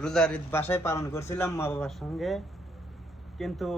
রোজার ঈদ বাসায় পালন করছিলাম মা বাবার সঙ্গে। কিন্তু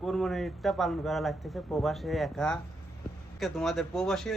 কুরবানির ঈদটা পালন করা লাগতেছে প্রবাসে একা। তোমাদের প্রবাসী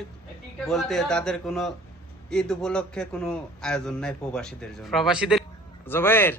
বলতে তাদের কোনো ঈদ উপলক্ষে কোনো আয়োজন নাই প্রবাসীদের জন্য। প্রবাসীদের জবের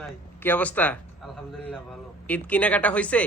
ভাই। কি অবস্থা? আলহামদুলিল্লাহ ভালো। ঈদ কেনাকাটা হয়েছে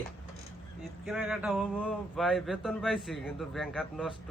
ঈদ কেনাকাটা হব ভাই বেতন পাইছি কিন্তু ব্যাংক হাত নষ্ট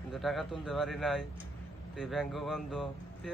কিন্তু টাকা তুলতে পারি নাই। ব্যাংক বন্ধ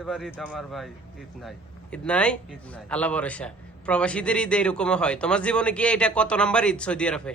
এবার ঈদ আমার ভাই ঈদ নাই। ঈদ নাই? ঈদ নাই। আল্লাহ ভরসা। প্রবাসীদের ঈদ এরকম হয়। তোমার জীবনে কি এটা কত নাম্বার ঈদ সৌদি আরবে?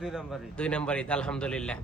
দুই নাম্বার ঈদ। দুই নাম্বার ঈদ আলহামদুলিল্লাহ।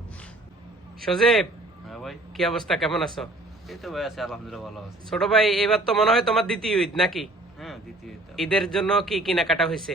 সজীব হ্যাঁ কি অবস্থা? কেমন আছো? এই ভাই আছে আলহামদুলিল্লাহ ভালো আছে। ছোট ভাই এবার তো মনে হয় তোমার দ্বিতীয় ঈদ নাকি? হ্যাঁ দ্বিতীয় ঈদ। ঈদের জন্য কি কেনাকাটা হয়েছে?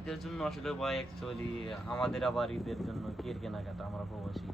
ঈদের জন্য আসলে ভাই অ্যাকচুয়ালি আমাদের আবার ঈদের জন্য কি এর কেনাকাটা? আমরা প্রবাসী।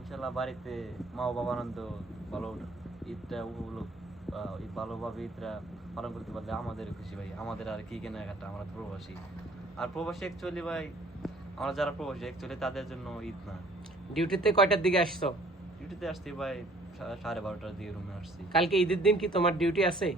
ইনশাল্লাহ বাড়িতে মা বাবা আনন্দ ভালো ঈদটা এই ভালোভাবে ঈদটা পালন করতে পারলে আমাদের খুশি ভাই। আমাদের আর কি কেনাকাটা? আমরা প্রবাসী। আর প্রবাসী অ্যাকচুয়ালি ভাই আমরা যারা প্রবাসী অ্যাকচুয়ালি তাদের জন্য ঈদ না। ডিউটিতে কয়টার দিকে আসছো? ডিউটিতে আসতে ভাই সাড়ে বারোটার দিকে রুমে আসছি। কালকে ঈদের দিন কি তোমার ডিউটি আছে?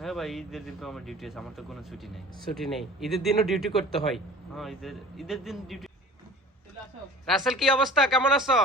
হ্যাঁ ভাই ঈদের দিন তো আমার ডিউটি আছে আমার তো কোনো ছুটি নেই। ছুটি নেই। ঈদের দিনও ডিউটি করতে হয়? হ্যাঁ ঈদের ঈদের দিন ডিউটি রাসেল কি অবস্থা? কেমন আছো?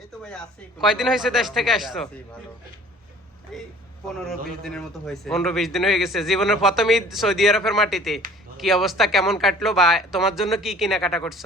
এই তো ভাই আছি। কয়দিন হয়েছে দেশ থেকে আসছো? ভালো। পনেরো বিশ দিন হয়ে গেছে। জীবনের প্রথম ঈদ সৌদি আরবের মাটিতে। কি অবস্থা কেমন কাটলো বা তোমার জন্য কি কেনাকাটা করছ?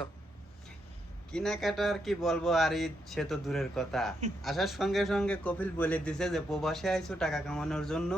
কেনাকাটার কি বলব আর ঈদ সে তো দূরের কথা। আসার সঙ্গে সঙ্গে কপিল বলে দিছে যে প্রবাসে আইছো টাকা কামানোর জন্য।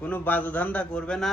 কোনো বাজু ধান্দা করবে না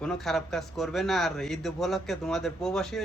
কোনো খারাপ কাজ করবে না। আর ঈদ উপলক্ষে তোমাদের প্রবাসী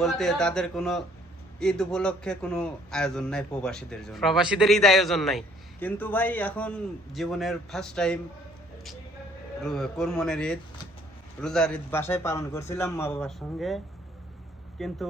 বলতে তাদের কোনো ঈদ উপলক্ষে কোনো আয়োজন নাই প্রবাসীদের জন্য। প্রবাসীদের ঈদ আয়োজন নাই। কিন্তু ভাই, এখন জীবনের ফার্স্ট টাইম কোরমনের ঈদ, রোজার ঈদ বাসায় পালন করছিলাম মা বাবার সঙ্গে। কিন্তু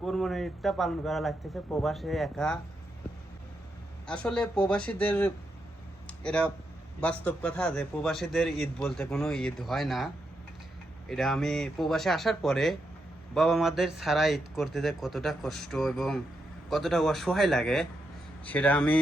কোরমনের ঈদটা পালন করা লাগতেছে প্রবাসে একা। আসলে প্রবাসীদের এটা বাস্তব কথা যে প্রবাসীদের ঈদ বলতে কোনো ঈদ হয় না। এটা আমি প্রবাসে আসার পরে বাবা মাদের ছাড়া ঈদ করতে যে কতটা কষ্ট এবং কতটা অসহায় লাগে, সেটা আমি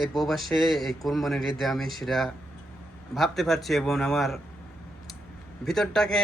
এই প্রবাসে এই কোরবানির ঈদে আমি সেটা ভাবতে পারছি এবং আমার ভিতরটাকে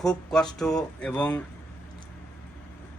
খুব কষ্ট এবং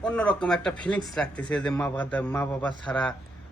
অন্যরকম একটা ফিলিংস লাগতেছে যে মা বাবা মা বাবা ছাড়া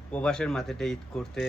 প্রবাসের মাটিতে ঈদ করতে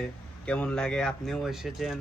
কেমন লাগে? আপনিও এসেছেন।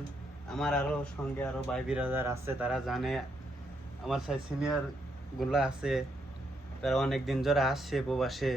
আমার আরও সঙ্গে আরও ভাই বিরাদার আছে, তারা জানে আমার সাই সিনিয়রগুলো আছে, তারা অনেক দিন ধরে আসছে প্রবাসে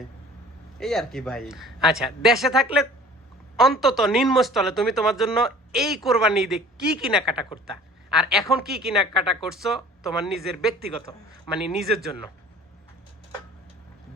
এই আর কি ভাই। আচ্ছা দেশে থাকলে অন্তত নিম্নস্থলে তুমি তোমার জন্য এই কোরবানি ঈদে কি কেনাকাটা করতা? আর এখন কি কেনাকাটা করছ তোমার নিজের ব্যক্তিগত মানে নিজের জন্য?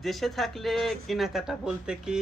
দেশে থাকলে কেনাকাটা বলতে কি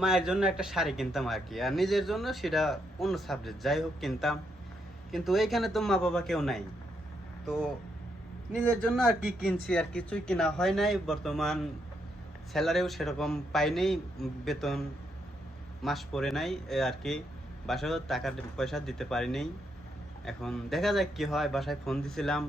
মায়ের জন্য একটা শাড়ি কিনতাম আর কি, আর নিজের জন্য সেটা অন্য সাবজেক্ট যাই হোক কিনতাম। কিন্তু এইখানে তো মা বাবা কেউ নাই। তো নিজের জন্য আর কি কিনছি, আর কিছুই কিনা হয় নাই। বর্তমান স্যালারিও সেরকম পাইনি বেতন মাস পরে নাই আর কি। বাসায় টাকা পয়সা দিতে পারি পারিনি। এখন দেখা যাক কি হয়। বাসায় ফোন দিছিলাম।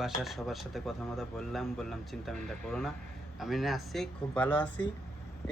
বাসার সবার সাথে কথা মতো বললাম বললাম চিন্তা মিন্তা করো না। আমি না আছি খুব ভালো আছি।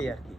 এই আর কি।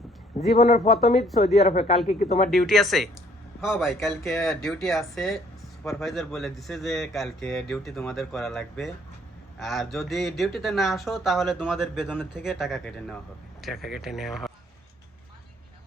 জীবনের প্রথম ঈদ সৌদি আরবে। কালকে কি তোমার ডিউটি আছে? হ্যাঁ ভাই কালকে ডিউটি আছে। সুপারভাইজার বলে দিছে যে কালকে ডিউটি তোমাদের করা লাগবে। আর যদি ডিউটিতে না আসো তাহলে তোমাদের বেতনের থেকে টাকা কেটে নেওয়া হবে। টাকা কেটে নেওয়া হয়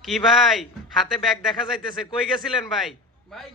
কি ভাই? হাতে ব্যাগ দেখা যাইতেছে। কই গেছিলেন ভাই? ভাই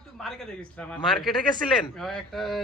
মার্কেটে গেছিলেন?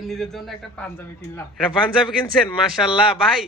নিজের জন্য একটা পাঞ্জাবি কিনলাম। এটা পাঞ্জাবি কিনছেন? মাশাল্লাহ ভাই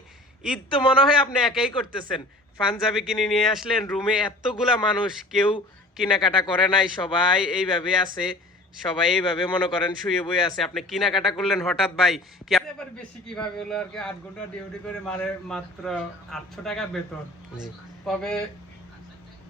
ঈদ তো মনে হয় আপনি একাই করতেছেন। পাঞ্জাবি কিনে নিয়ে আসলেন রুমে এতগুলা মানুষ কেউ কেনাকাটা করে নাই সবাই এইভাবে আছে। সবাই এইভাবে মনে করেন শুয়ে বয়ে আছে। আপনি কেনাকাটা করলেন হঠাৎ ভাই কি বেশি কীভাবে হলো আর কি আট ঘণ্টা ডিউটি করে মানে মাত্র আটশো টাকা বেতন। তবে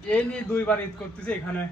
এই নিয়ে দুইবার ঈদ করতেছি এখানে।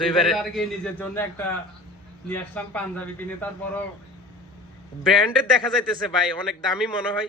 দুইবারে আর কি নিজের জন্য একটা নিয়ে আসলাম পাঞ্জাবি কিনে তারপরও ব্র্যান্ডের দেখা যাইতেছে ভাই অনেক দামি মনে হয়।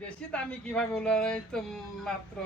বেশি দামি কীভাবে হলো তো মাত্র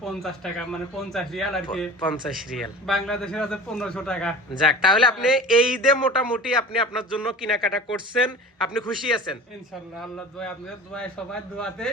পঞ্চাশ টাকা মানে পঞ্চাশ রিয়াল আর কি। পঞ্চাশ রিয়াল। বাংলাদেশের আছে পনেরোশো টাকা। যাক তাহলে আপনি এই ঈদে মোটামুটি আপনি আপনার জন্য কেনাকাটা করছেন আপনি খুশি আছেন? ইনশাল্লাহ আল্লাহ দোয়া সবাই দোয়াতে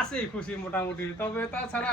আছি খুশি মোটামুটি। তবে তাছাড়া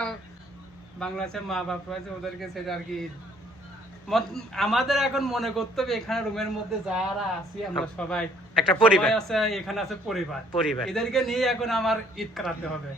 বাংলাদেশের মা বাপ আছে ওদেরকে সেটা আর কি আমাদের এখন মনে করতে হবে এখানে রুমের মধ্যে যারা আছি আমরা সবাই একটা পরিবার। আছে এখানে আছে পরিবার। পরিবার। এদেরকে নিয়ে এখন আমার ঈদ কাটাতে হবে।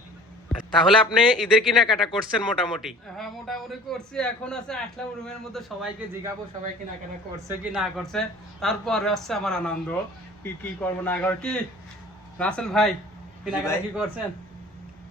তাহলে আপনি ঈদের কেনাকাটা করছেন মোটামুটি? হ্যাঁ মোটামুটি করছি। এখন আছে আসলাম রুমের মধ্যে সবাইকে জিগাবো সবাই কেনাকাটা করছে কি না করছে। তারপরে হচ্ছে আমার আনন্দ। কি কি করব না করব? কি? রাসেল ভাই কেনাকাটা? কি করছেন?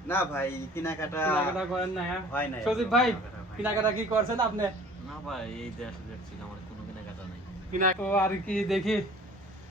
না ভাই কেনাকাটা কেনাকাটা করেন না হ্যাঁ? হয় নাই সজীব ভাই কেনাকাটা কি করছেন আপনি? না ভাই এই দেশে দেখছি আমার কোনো কেনাকাটা নাই। কিনা তো আর কি দেখি।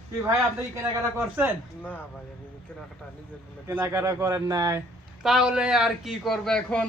কি ভাই আপনি কেনাকাটা করছেন? না ভাই আমি কেনাকাটা নিজের বলে কেনাকাটা করেন নাই। তাহলে আর কি করবে এখন?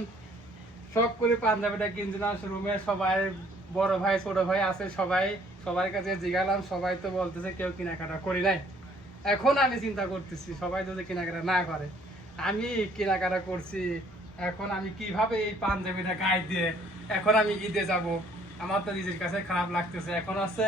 শখ করে পাঞ্জাবিটা কিনছিলাম রুমে সবাই বড় ভাই ছোট ভাই আছে সবাই। সবার কাছে জিগালাম সবাই তো বলতেছে কেউ কেনাকাটা করি নাই। এখন আমি চিন্তা করতেছি সবাই যদি কেনাকাটা না করে। আমি কেনাকাটা করছি। এখন আমি কীভাবে এই পাঞ্জাবিটা গায়ে দিয়ে এখন আমি ঈদে যাব? আমার তো নিজের কাছে খারাপ লাগতেছে। এখন আছে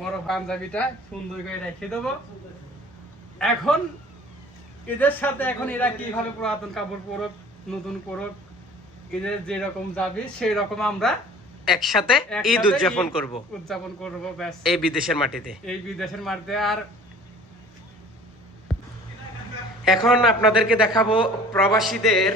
বড় পাঞ্জাবিটা সুন্দর করে রেখে দেবো। এখন এদের সাথে এখন এরা কীভাবে পুরাতন কাপড় পরুক নতুন পরুক এদের যেরকম যাবে সেই রকম আমরা একসাথে ঈদ উদযাপন করব। উদযাপন করব ব্যাস। এই বিদেশের মাটিতে। এই বিদেশের মাঠে আর এখন আপনাদেরকে দেখাবো প্রবাসীদের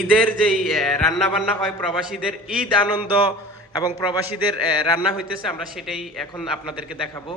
ঈদের যেই রান্না বান্না হয় প্রবাসীদের ঈদ আনন্দ এবং প্রবাসীদের রান্না হইতেছে আমরা সেটাই এখন আপনাদেরকে দেখাবো।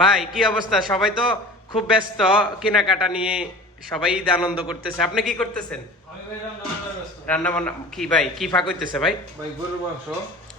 ভাই কি অবস্থা? সবাই তো খুব ব্যস্ত কেনাকাটা নিয়ে সবাই ঈদ আনন্দ করতেছে। আপনি কি করতেছেন? রান্না বান্না কি ভাই কি ফাঁক হইতেছে ভাই? ভাই গরুর মাংস।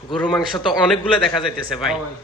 গরু মাংস তো অনেকগুলো দেখা যাইতেছে ভাই। ভাই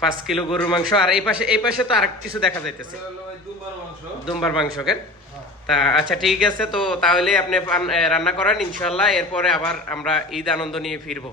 পাঁচ কিলো। গরুর মাংস। আর এই পাশে এই পাশে তো আর কিছু দেখা যাইতেছে। দুম্বার মাংস। কেন? তা আচ্ছা ঠিক আছে তো তাহলে আপনি পান- রান্না করেন ইনশাল্লাহ এরপরে আবার আমরা ঈদ আনন্দ নিয়ে ফিরবো।